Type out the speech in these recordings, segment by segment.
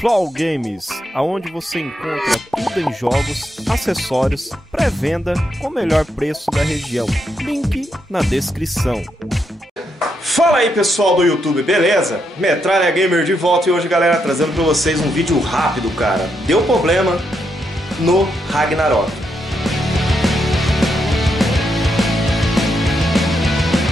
Flow Games, aonde você encontra tudo em jogos, acessórios, pré-venda com o melhor preço da região. Link na descrição. Fala aí pessoal do YouTube, beleza? Metralha Gamer de volta e hoje galera trazendo pra vocês um vídeo rápido, cara. Deu problema no Ragnarok.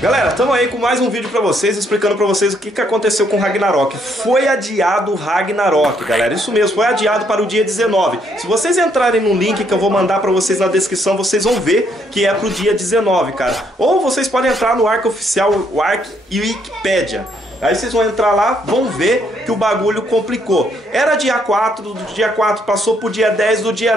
Galera, estamos aí com mais um vídeo pra vocês, explicando pra vocês o que, que aconteceu com Ragnarok. Foi adiado o Ragnarok, galera. Isso mesmo, foi adiado para o dia 19. Se vocês entrarem no link que eu vou mandar pra vocês na descrição, vocês vão ver que é pro dia 19, cara. Ou vocês podem entrar no Arc Oficial, o Arc Wikipedia. Aí vocês vão entrar lá, vão ver que o bagulho complicou. Era dia 4, do dia 4 passou pro dia 10, do dia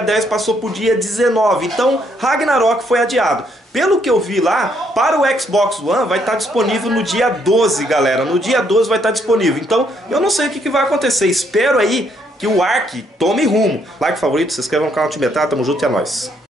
10 passou pro dia 19. Então, Ragnarok foi adiado. Pelo que eu vi lá, para o Xbox One vai estar disponível no dia 12, galera. No dia 12 vai estar disponível. Então, eu não sei o que, que vai acontecer. Espero aí que o Ark tome rumo. Like, favorito, se inscreva no canal Tibetar. Tamo junto e é nóis.